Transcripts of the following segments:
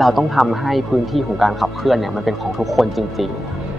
เราต้องทำให้พื้นที่ของการขับเคลื่อนเนี่ยมันเป็นของทุกคนจริง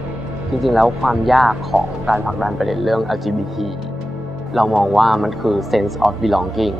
ๆ จริง ๆ แล้วความยากของการผลักดันประเด็นเรื่อง LGBT เรามองว่ามันคือ sense of belonging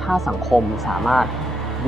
ถ้าสังคมสามารถ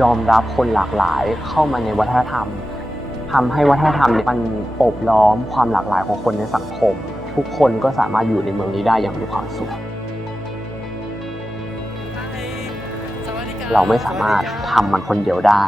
ยอมรับคนหลากหลายเข้ามาในวัฒนธรรมทำให้วัฒนธรรมเนี่ยมันอบล้อมความหลากหลายของคนในสังคม ทุกคนก็สามารถอยู่ในเมืองนี้ได้อย่างมีความสุข เราไม่สามารถทำมันคนเดียวได้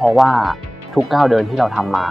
เพราะว่าทุกก้าวเดินที่เราทำมา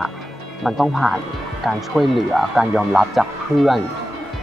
มันต้องผ่านการช่วยเหลือการยอมรับจากเพื่อน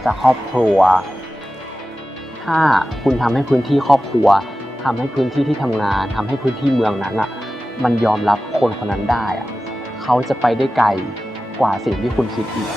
จากครอบครัว ถ้าคุณทำให้พื้นที่ครอบครัวทำให้พื้นที่ที่ทำงานทำให้พื้นที่เมืองนั้นอะมันยอมรับคนคนนั้นได้อะเขาจะไปได้ไกลกว่าสิ่งที่คุณคิดอีก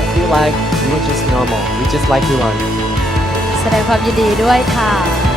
I feel like we're just normal. We just like you are. แสดงความยินดีด้วยค่ะ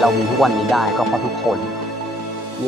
เรามีทุกวันนี้ได้ก็เพราะทุกคน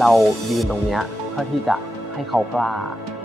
เรายืนตรงเนี้ยเพื่อที่จะให้เขากล้า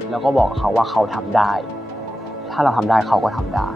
แล้วก็บอกเขาว่าเขาทำได้ ถ้าเราทำได้เขาก็ทำได้